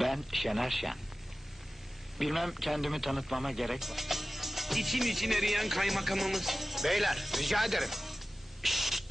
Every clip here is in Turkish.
Ben Şener Şen. Bilmem kendimi tanıtmama gerek var. İçin için eriyen kaymakamımız. Beyler rica ederim. Şşt!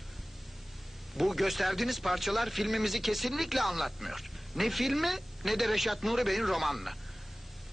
Bu gösterdiğiniz parçalar filmimizi kesinlikle anlatmıyor. Ne filmi ne de Reşat Nuri Bey'in romanını.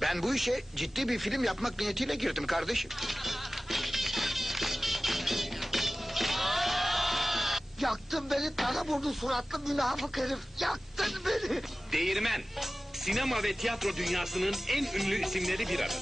Ben bu işe ciddi bir film yapmak niyetiyle girdim kardeşim. Yaktın beni tara burnu suratlı münafık herif. Yaktın beni. Değirmen. Sinema ve tiyatro dünyasının en ünlü isimleri bir arada.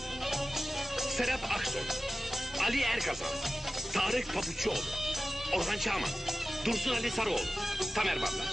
Serap Aksoy, Ali Erkazan, Tarık Papuççuoğlu, Orhan Çağman, Dursun Ali Sarıoğlu, Tamer Barla,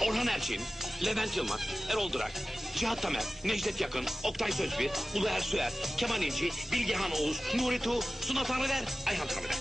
Orhan Erçin, Levent Yılmaz, Erol Durak, Cihat Tamer, Necdet Yakın, Oktay Sözbir, Ulu Ersuer, Kemal İnci, Bilgehan Oğuz, Nuri Tuğ, Suna Tanrıver, Ayhan Tanrıver.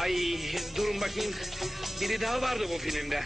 Ay durun bakayım. Biri daha vardı bu filmde.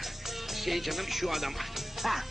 Şey canım şu adam. Ha,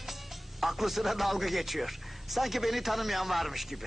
aklı sıra dalga geçiyor. Sanki beni tanımayan varmış gibi.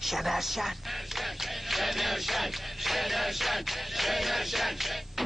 Şener Şen.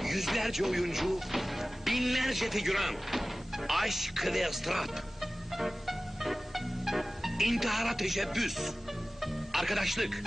Yüzlerce oyuncu, binlerce figüran. Aşk ve ıstırap. İntihara teşebbüs. Arkadaşlık.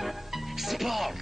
Spor.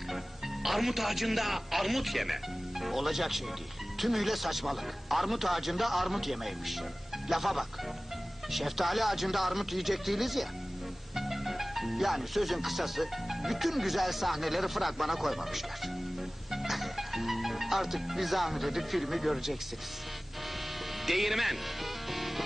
Armut ağacında armut yeme. Olacak şey değil. Tümüyle saçmalık. Armut ağacında armut yemeymiş. Lafa bak. Şeftali ağacında armut yiyecek değiliz ya. Yani sözün kısası bütün güzel sahneleri fragmana koymamışlar. Artık bir zahmet edip filmi göreceksiniz. Değirmen.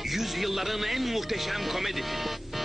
Yüzyılların en muhteşem komedi filmi.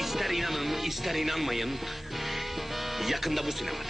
İster inanın ister inanmayın. Yakında bu sinemada.